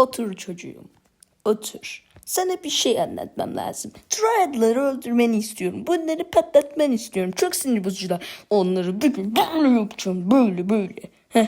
Otur çocuğum. Otur. Sana bir şey anlatmam lazım. Triad'ları öldürmeni istiyorum. Bunları patlatmanı istiyorum. Çok sinir bozucular. Onları bir böyle yapacağım. Böyle böyle. Heh.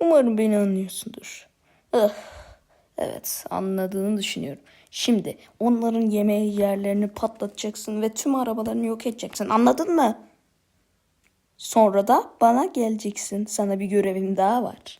Umarım beni anlıyorsundur. Ah, evet anladığını düşünüyorum. Şimdi onların yemeği yerlerini patlatacaksın ve tüm arabalarını yok edeceksin. Anladın mı? Sonra da bana geleceksin. Sana bir görevim daha var.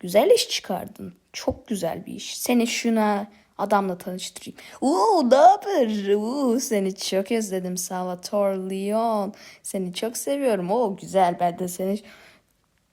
Güzel iş çıkardın. Çok güzel bir iş. Seni şuna adamla tanıştırayım. Oo, ne haber? Oo, seni çok özledim Salvatore Leon. Seni çok seviyorum. Oo, güzel. Ben de seni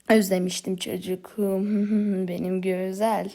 özlemiştim çocuğum. Benim güzel.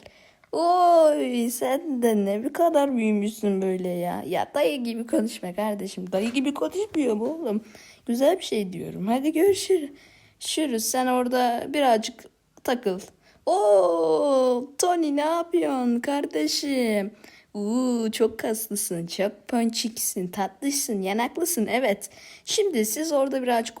Oy sen de ne bir kadar büyümüşsün böyle ya. Ya dayı gibi konuşma kardeşim. Dayı gibi konuşmuyorum oğlum. Güzel bir şey diyorum. Hadi. Görüşürüz. Sen orada birazcık takıl. Oo, Tony ne yapıyorsun kardeşim? Uuu çok kaslısın, çok ponçiksin, tatlısın, yanaklısın evet. Şimdi siz orada birazcık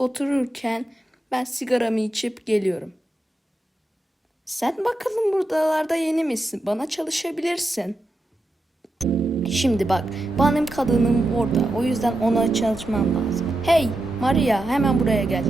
otururken ben sigaramı içip geliyorum. Sen bakalım buralarda yeni misin? Bana çalışabilirsin. Şimdi bak benim kadınım orada. O yüzden ona çalışmam lazım. Hey Maria hemen buraya gel.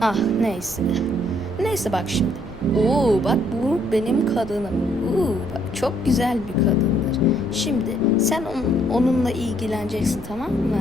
Ah neyse. Neyse bak şimdi. Oo bak bu benim kadınım. Oo bak çok güzel bir kadındır. Şimdi sen on- onunla ilgileneceksin tamam mı?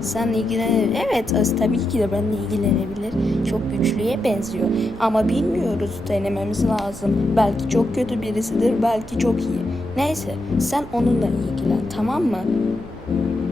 Sen ilgilen Evet az tabii ki de benimle ilgilenebilir. Çok güçlüye benziyor. Ama bilmiyoruz denememiz lazım. Belki çok kötü birisidir belki çok iyi. Neyse sen onunla ilgilen tamam mı?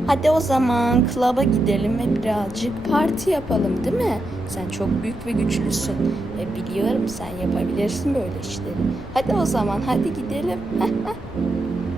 Hadi o zaman klaba gidelim ve birazcık parti yapalım değil mi? Sen çok büyük ve güçlüsün. E biliyorum sen yapabilirsin böyle işleri. Hadi o zaman hadi gidelim.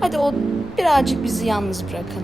hadi o birazcık bizi yalnız bırakın.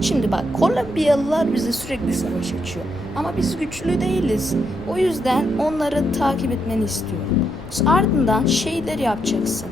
Şimdi bak Kolombiyalılar bize sürekli savaş açıyor. Ama biz güçlü değiliz. O yüzden onları takip etmeni istiyorum. Ardından şeyler yapacaksın.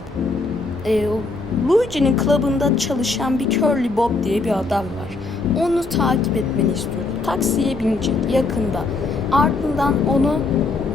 Ee, Luigi'nin klubunda çalışan bir Curly Bob diye bir adam var. Onu takip etmeni istiyorum. Taksiye binecek yakında. Ardından onu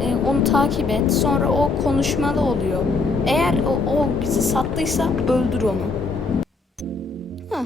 e, onu takip et. Sonra o konuşmalı oluyor. Eğer o, o bizi sattıysa öldür onu. Hah.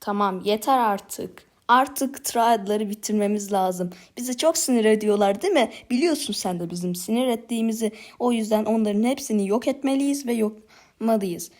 Tamam yeter artık. Artık triadları bitirmemiz lazım. Bizi çok sinir ediyorlar değil mi? Biliyorsun sen de bizim sinir ettiğimizi. O yüzden onların hepsini yok etmeliyiz ve yokmalıyız.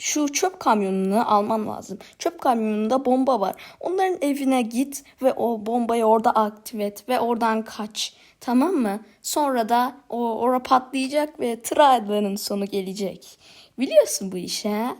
Şu çöp kamyonunu alman lazım. Çöp kamyonunda bomba var. Onların evine git ve o bombayı orada aktive et ve oradan kaç. Tamam mı? Sonra da o orada patlayacak ve triadların sonu gelecek. Biliyorsun bu işi ha?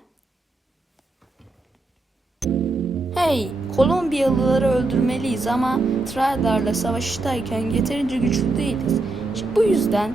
Hey, Kolombiyalıları öldürmeliyiz ama Triadar'la savaştayken yeterince güçlü değiliz. İşte bu yüzden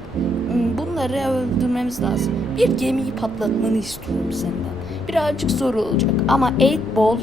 bunları öldürmemiz lazım. Bir gemiyi patlatmanı istiyorum senden. Birazcık zor olacak ama 8 Ball,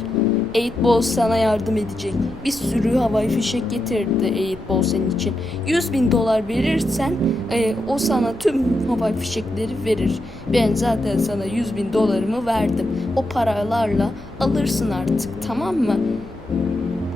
8 Ball sana yardım edecek. Bir sürü havai fişek getirdi 8 Ball senin için. 100 bin dolar verirsen e, o sana tüm havai fişekleri verir. Ben zaten sana 100 bin dolarımı verdim. O paralarla alırsın artık tamam mı?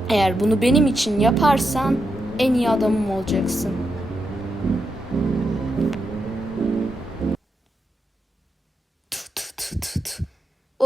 Eğer bunu benim için yaparsan en iyi adamım olacaksın.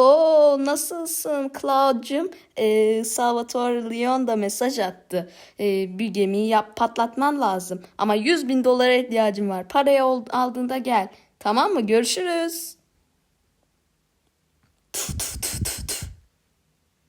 Oo nasılsın Claude'cum? Ee, Salvatore Leon da mesaj attı. Ee, bir gemiyi yap, patlatman lazım. Ama 100 bin dolara ihtiyacım var. Parayı aldığında gel. Tamam mı? Görüşürüz.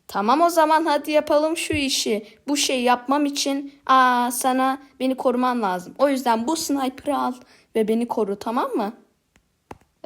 Tamam o zaman hadi yapalım şu işi. Bu şeyi yapmam için aa sana beni koruman lazım. O yüzden bu sniper'ı al ve beni koru tamam mı?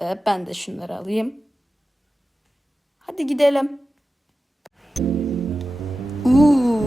Ee, ben de şunları alayım. Hadi gidelim. Uuu,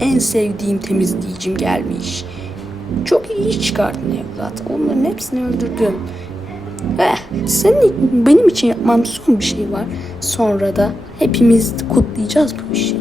en sevdiğim temizleyicim gelmiş. Çok iyi iş çıkardın evlat. Onların hepsini öldürdün. Eh, senin benim için yapmam son bir şey var. Sonra da hepimiz kutlayacağız bu işi.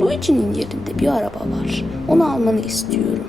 Luigi'nin yerinde bir araba var. Onu almanı istiyorum.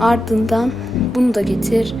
Ardından bunu da getir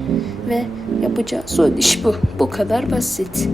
ve yapacağız o iş bu. Bu kadar basit.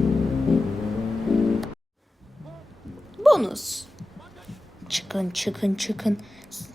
Bonus. Çıkın çıkın çıkın.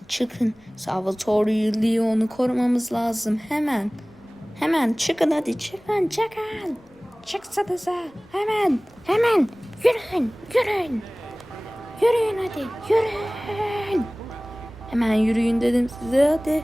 Çıkın. Salvatore Leon'u korumamız lazım. Hemen. Hemen çıkın hadi çıkın çıkın. Çıksanıza. Hemen. Hemen. Yürüyün. Yürüyün. Yürüyün hadi. Yürüyün. Hemen yürüyün dedim size hadi.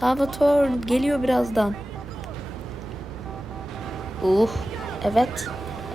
Salvatore geliyor birazdan. Uh. Evet.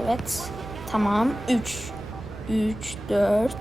Evet. Tamam. 3. 3, 4.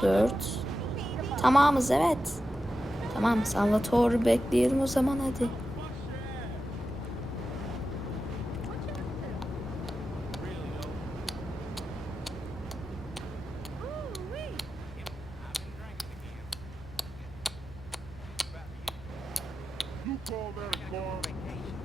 4. Tamamız evet. Tamam Salvatore bekleyelim o zaman hadi.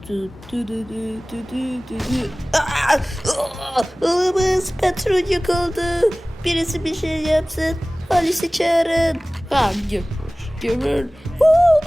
Du, du, du, du, du, du, du, du. Aa! Olamaz patron yakaladı. Birisi bir şey yapsın. Polisi çağırın. Ha, görür. Görür. Oo,